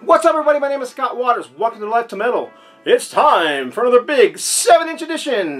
What's up everybody, my name is Scott Waters. Welcome to Life to Metal. It's time for another big 7-inch edition.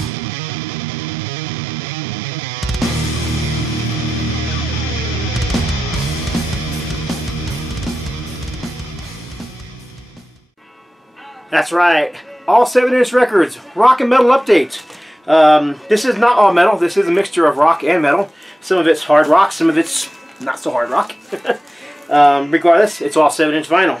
That's right, all 7-inch records, rock and metal updates. Um, this is not all metal, this is a mixture of rock and metal. Some of it's hard rock, some of it's not so hard rock. um, regardless, it's all 7-inch vinyl.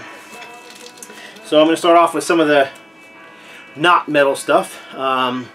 So I'm going to start off with some of the not metal stuff. Um,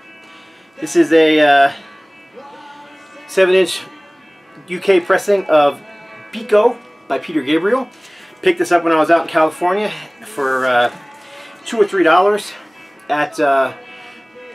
this is a 7-inch uh, UK pressing of Biko by Peter Gabriel. Picked this up when I was out in California for uh, two or three dollars at uh,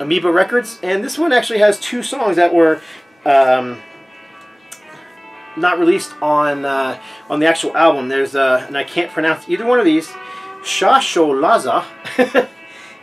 Amoeba Records, and this one actually has two songs that were um, not released on uh, on the actual album. There's uh, and I can't pronounce either one of these, Shosholoza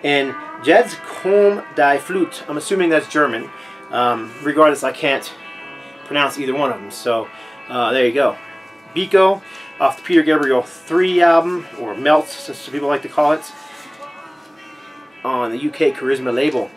and Jeds Kom Die Flute. I'm assuming that's German. Um, regardless, I can't pronounce either one of them. So uh, there you go. Biko off the Peter Gabriel 3 album, or Melts, as some people like to call it, on the UK Charisma label.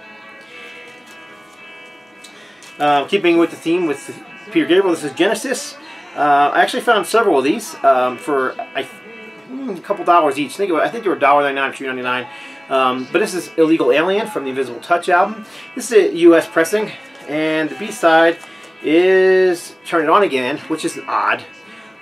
Uh, keeping with the theme with Peter Gabriel, this is Genesis. Uh, I actually found several of these um, for I, hmm, a couple dollars each. I think, I think they were $1.99 or $2.99. Um, but this is Illegal Alien from the Invisible Touch album. This is a US pressing, and the B-side is Turn It On Again, which is odd.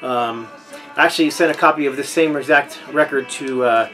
Um, I actually sent a copy of the same exact record to uh,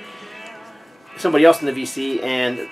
somebody else in the VC, and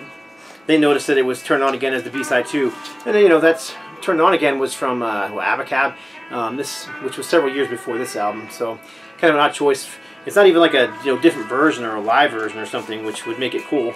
they noticed that it was Turn It On Again as the B-side too. And you know, that's Turned On Again was from uh, well, Abacab, um, this, which was several years before this album. So kind of an odd choice. It's not even like a you know different version or a live version or something, which would make it cool.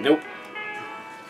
Nope.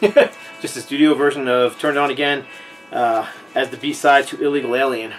Just a studio version of Turned On Again uh, as the B-side to Illegal Alien.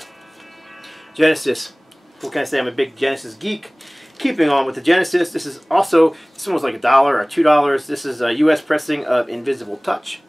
Genesis. What can I say? I'm a big Genesis geek. Keeping on with the Genesis, this is also, this one was like a dollar or two dollars. This is a US pressing of Invisible Touch.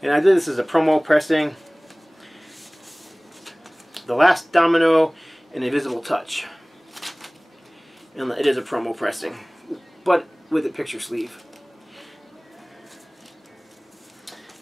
And I did this as a promo pressing. The Last Domino and Invisible Touch. And it is a promo pressing, but with a picture sleeve.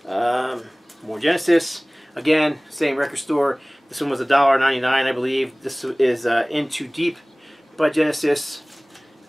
Um, more Genesis. Again, same record store. This one was $1.99, I believe. This is uh, In Too Deep by Genesis.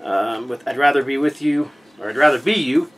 Um, with I'd Rather Be With You, or I'd Rather Be You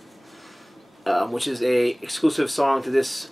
um, which is a exclusive song to this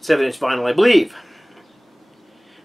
7-inch vinyl, I believe.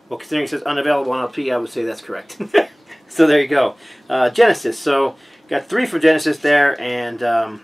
Well, considering it says unavailable on LP, I would say that's correct. so there you go. Uh, Genesis. So got three for Genesis there, and um,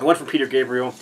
one from Peter Gabriel.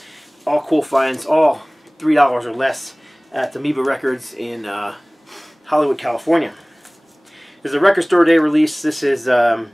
All cool finds, all $3 or less at Amoeba Records in uh, Hollywood, California. There's a record store day release. This is um,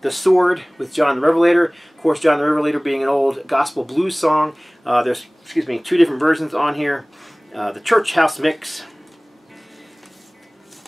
The Sword with John the Revelator. Of course, John the Revelator being an old gospel blues song. Uh, there's, excuse me, two different versions on here. Uh, the Church House Mix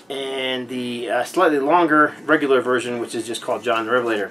and the uh, slightly longer regular version, which is just called John the Revelator.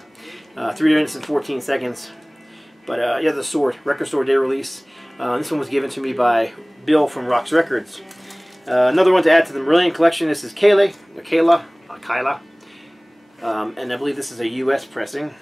Uh, 3 minutes and 14 seconds. But uh, yeah, the Sword, record store day release. Uh, this one was given to me by Bill from Rocks Records. another one to add to the Marillion collection. This is Kayla, or Kayla, Kyla. Um, and I believe this is a U.S. pressing.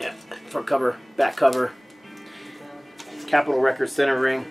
Yeah, front cover, back cover, Capitol Records center ring.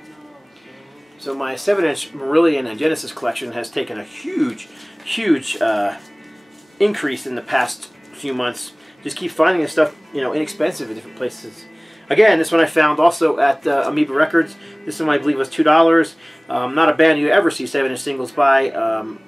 So my 7-inch Marillion and Genesis collection has taken a huge, huge uh, increase in the past few months. Just keep finding this stuff, you know, inexpensive at different places. Again, this one I found also at uh, Amoeba Records. This one I believe was $2. Um, not a band you ever see 7-inch singles by. Um,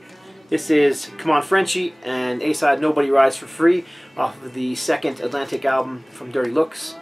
this is Come On Frenchy and A-side Nobody Rides for Free off of the second Atlantic album from Dirty Looks.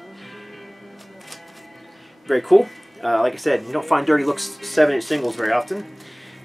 Very cool. Uh, like I said, you don't find Dirty Looks 7-inch singles very often.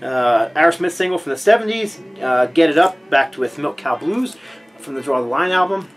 Uh, Aerosmith single from the 70s, uh, Get It Up, backed with Milk Cow Blues from the Draw the Line album.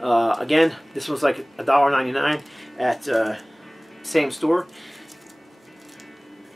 Uh, again, this was like $1.99 at uh, same store.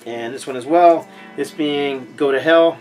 And this one as well, this being Go to Hell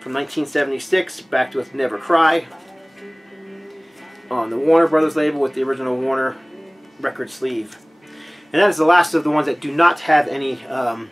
from 1976, backed with Never Cry on the Warner Brothers label with the original Warner record sleeve. And that is the last of the ones that do not have any um,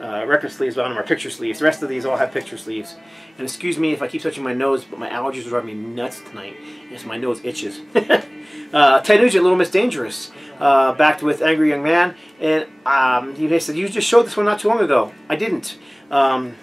uh, record sleeves on them or picture sleeves. The rest of these all have picture sleeves. And excuse me if I keep touching my nose, but my allergies are driving me nuts tonight. Yes, my nose itches. uh, Ted Nugent, Little Miss Dangerous, uh, backed with Angry Young Man. And um, he said, you just showed this one not too long ago. I didn't. Um,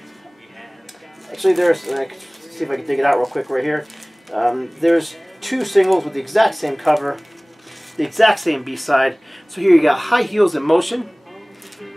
actually, there's, see if I can dig it out real quick right here. Um, there's two singles with the exact same cover, the exact same B-side. So here you got High Heels in Motion,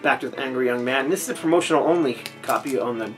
backed with Angry Young Man. This is a promotional only copy on the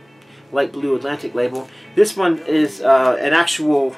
light blue Atlantic label. This one is uh, an actual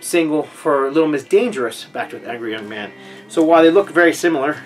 single for Little Miss Dangerous, backed with Angry Young Man. So while they look very similar,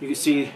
you can see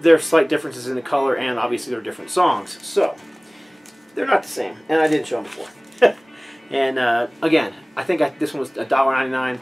there are slight differences in the color and obviously they're different songs. So, they're not the same. And I didn't show them before. and uh, again, I think I, this one was $1.99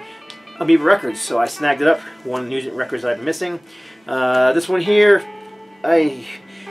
Amoeba Records, so I snagged it up. One Nugent Records I've been missing. Uh, this one here, I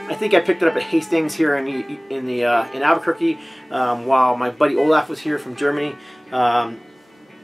I think I picked it up at Hastings here in the, in the uh, in Albuquerque um, while my buddy Olaf was here from Germany. Um,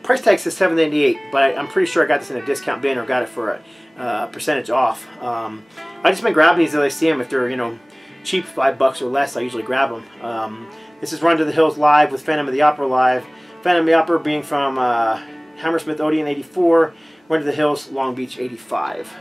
price tag says 7.98, but I'm pretty sure I got this in a discount bin or got it for a uh, percentage off. Um, I just been grabbing these as I see them. If they're you know cheap, five bucks or less, I usually grab them. Um, this is Run to the Hills live with Phantom of the Opera live. Phantom of the Opera being from uh, Hammersmith Odeon 84, Run to the Hills Long Beach 85.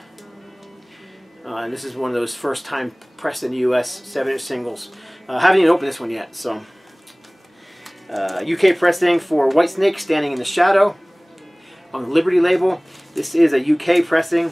Uh, and this is one of those first time pressed in the U.S. 7-inch singles. Uh, haven't even opened this one yet, so. Uh, UK pressing for Whitesnake, Standing in the Shadow. On the Liberty label. This is a UK pressing.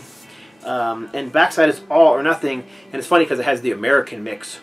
Um, and backside is all or nothing. And it's funny because it has the American mix.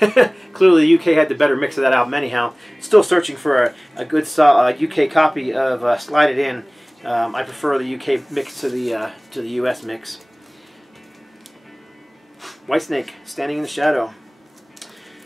Clearly the UK had the better mix of that album anyhow. Still searching for a, a good uh, UK copy of uh, Slide It In. Um, I prefer the UK mix to the, uh, to the US mix. Whitesnake, Standing in the Shadow.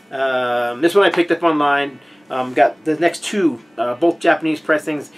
Um, this one I picked up online. Um, got the next two, uh, both Japanese pressings.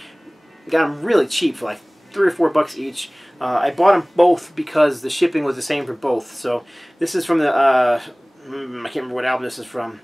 Got them really cheap like three or four bucks each. Uh, I bought them both because the shipping was the same for both. So this is from the, uh, hmm, I can't remember what album this is from.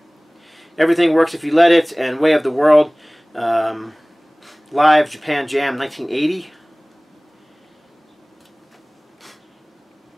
Everything Works If You Let It and Way of the World. Um, Live Japan Jam 1980.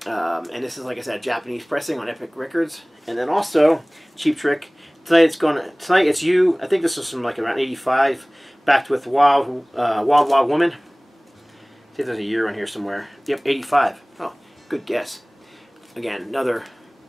Um, and this is, like I said, Japanese pressing on Epic Records. And then also, Cheap Trick. Tonight it's going to, Tonight it's you. I think this was from like around '85. Backed with Wild, uh, Wild Wild Woman. See if there's a year on here somewhere. Yep, '85. Oh, good guess. Again, another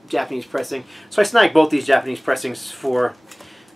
Japanese pressing. So I snagged both these Japanese pressings for,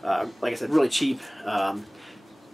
uh, like I said, really cheap. Um,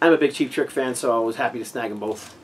I'm a big Cheap Trick fan, so I was happy to snag them both.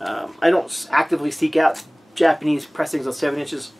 Um, I don't actively seek out Japanese pressings on 7 inches,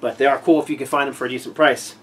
but they are cool if you can find them for a decent price.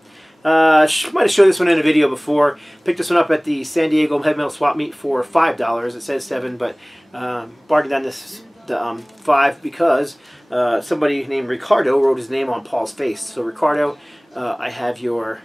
Uh, might have showed this one in a video before. Picked this one up at the San Diego Heavy Metal Swap Meet for $5. It says 7 but um, bargained on this the, um, 5 because uh, somebody named Ricardo wrote his name on Paul's face. So Ricardo, uh, I have your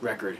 record.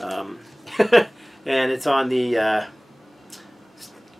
Um, and it's on the uh,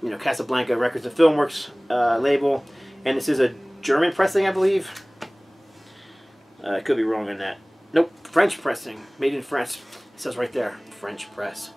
you know Casablanca Records and Filmworks uh, label. And this is a German pressing, I believe. Uh, I could be wrong on that. Nope, French pressing. Made in France. It says right there, French press.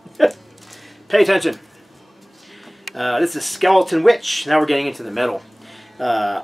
Pay attention. Uh, this is Skeletonwitch. Now we're getting into the metal. Uh,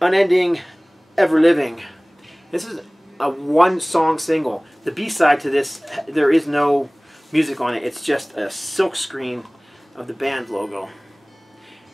Unending, Ever Living. This is a one song single. The B-side to this, there is no music on it. It's just a silk screen of the band logo.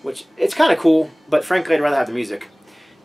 Which, it's kind of cool, but frankly I'd rather have the music.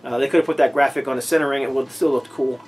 Uh, they could have put that graphic on the center ring. It would still look cool.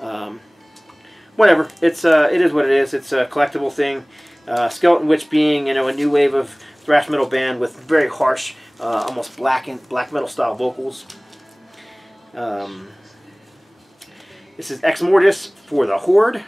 Um, whatever. It's uh, it is what it is. It's a collectible thing. Uh, Skeletonwitch being you know a new wave of thrash metal band with very harsh, uh, almost black and black metal style vocals. Um, this is Exmortus for the Horde.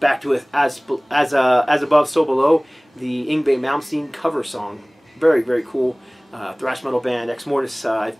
Backed with as as uh, as above so below the Yngwie Malmsteen cover song. Very very cool uh, thrash metal band. Exmortus. Uh, I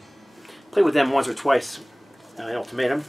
played with them once or twice uh, Ultimatum.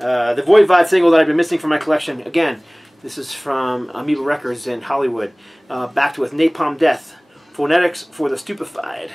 Uh, the Voivod single that I've been missing from my collection, again, this is from Amoeba Records in Hollywood, uh, backed with Napalm Death, Phonetics for the Stupefied.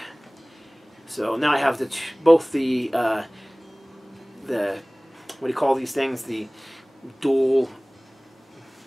So now I have the both the, uh, the, what do you call these things, the dual,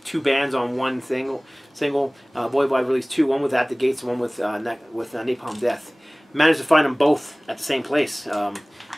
two bands on one single. single. Uh, Voivod released two, one with At the Gates one with, uh, with uh, Napalm Death. managed to find them both at the same place um,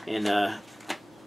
in uh,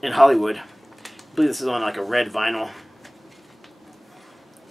in Hollywood. I believe this is on like a red vinyl.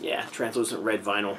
Yeah, translucent red vinyl.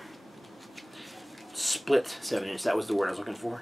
Split 7 inch, that was the word I was looking for.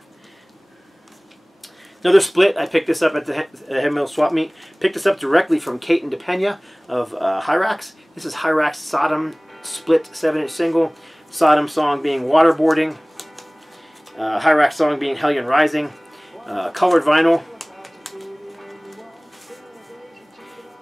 Another split, I picked this up at the Heavy Metal Swap Meet. Picked this up directly from Katon DePena of uh, Hirax. This is Hirax Sodom split 7 inch single. Sodom song being Waterboarding. Uh, Hirax song being Hellion Rising. Uh, colored vinyl.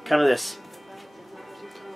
Kind of this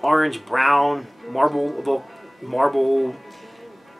orange brown marble marble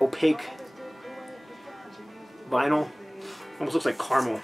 opaque vinyl. Almost looks like caramel.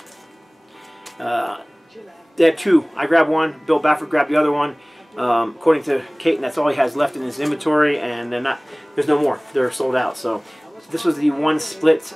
Uh, they two. I grabbed one. Bill Baffert grabbed the other one. Um, according to Katon, that's all he has left in his inventory, and they're not. There's no more. They're sold out. So this was the one split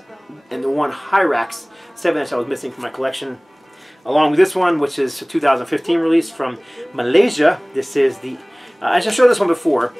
and the one Hirax 7 inch I was missing from my collection. Along with this one, which is a 2015 release from Malaysia. This is the. Uh, I showed this one before,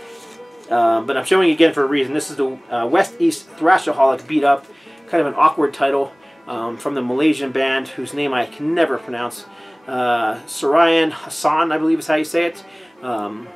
uh, but I'm showing it again for a reason. This is the uh, West East Thrashaholic beat up, kind of an awkward title um, from the Malaysian band whose name I can never pronounce. Uh, Sarayan Hassan, I believe is how you say it, um,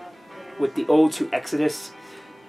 with the Ode to Exodus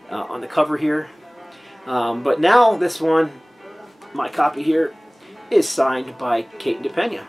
uh, on the cover here. Um, but now this one, my copy here, is signed by Katon DePena.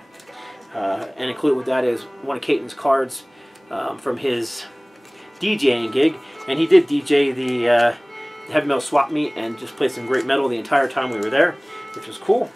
Uh, and included with that is one of Katon's cards um, from his DJing gig. And he did DJ the uh, Heavy Metal Swap Meet and just played some great metal the entire time we were there, which was cool.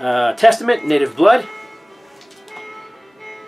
Uh, Testament, Native Blood.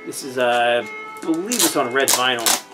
This is, uh, I believe it's on red vinyl.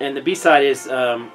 And the B-side is, um,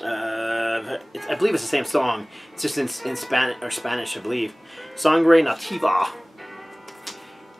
uh, I believe it's the same song. It's just in, in Spanish, or Spanish, I believe. Sangre Nativa.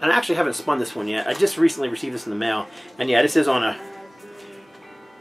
And I actually haven't spun this one yet. I just recently received this in the mail. And yeah, this is on a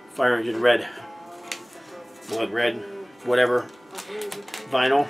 Fire Engine Red blood red, whatever, vinyl.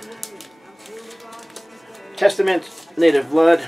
Testament, Native Blood.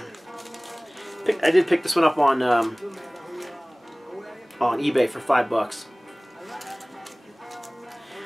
Pick, I did pick this one up on um, on eBay for five bucks.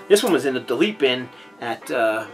This one was in the delete bin at uh,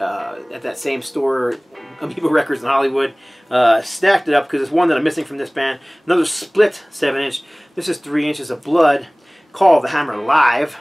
uh, at that same store, Amoeba Records in Hollywood. Uh, stacked it up because it's one that I'm missing from this band. Another split 7 inch. This is 3 inches of blood. Call the Hammer Live.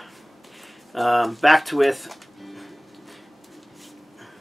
Um, back to with.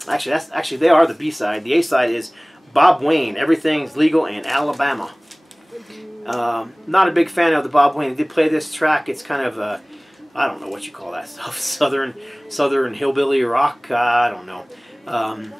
Actually, that's actually they are the B side. The A side is Bob Wayne. Everything's legal in Alabama. Um, not a big fan of the Bob Wayne. They did play this track. It's kind of a, I don't know what you call that stuff. Southern, Southern hillbilly rock. Uh, I don't know. Um,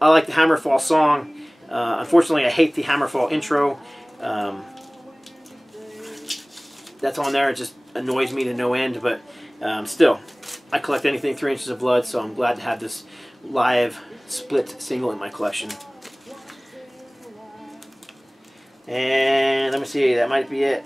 I like the Hammerfall song. Uh, unfortunately, I hate the Hammerfall intro. Um, that's on there. It just annoys me to no end. But um, still, I collect anything three inches of blood, so I'm glad to have this live split single in my collection. And let me see, that might be it.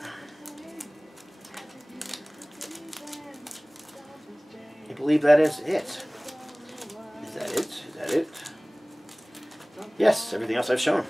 I believe that is it. Is that it? Is that it? Yes, everything else I've shown.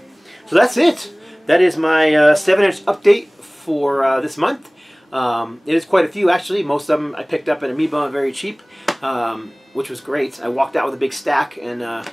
So that's it. That is my 7-inch uh, update for uh, this month. Um, it is quite a few actually. Most of them I picked up at Amoeba very cheap, um, which was great. I walked out with a big stack, and uh,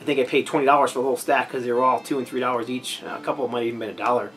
I think I paid twenty dollars for the whole stack because they were all two and three dollars each. Uh, a couple might even been a dollar.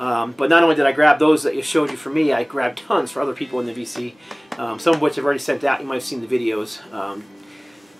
Um, but not only did I grab those that you showed you for me, I grabbed tons for other people in the VC. Um, some of which I've already sent out. You might have seen the videos. Um,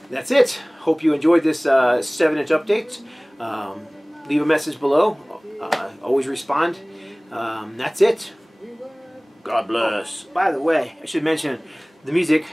that's it. Hope you enjoyed this uh, 7-inch update. Um, leave a message below. Uh, always respond. that's it. God bless. Oh, by the way, I should mention the music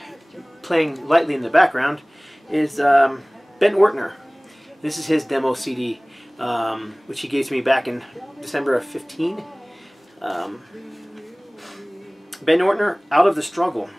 playing lightly in the background is um, Ben Ortner. This is his demo CD, um, which he gave to me back in December of 15. Um, ben Ortner, Out of the Struggle.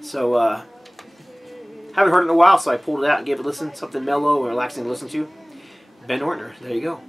So, uh, haven't heard it in a while, so I pulled it out and gave it a listen. Something mellow and relaxing to listen to. Ben Ortner, there you go.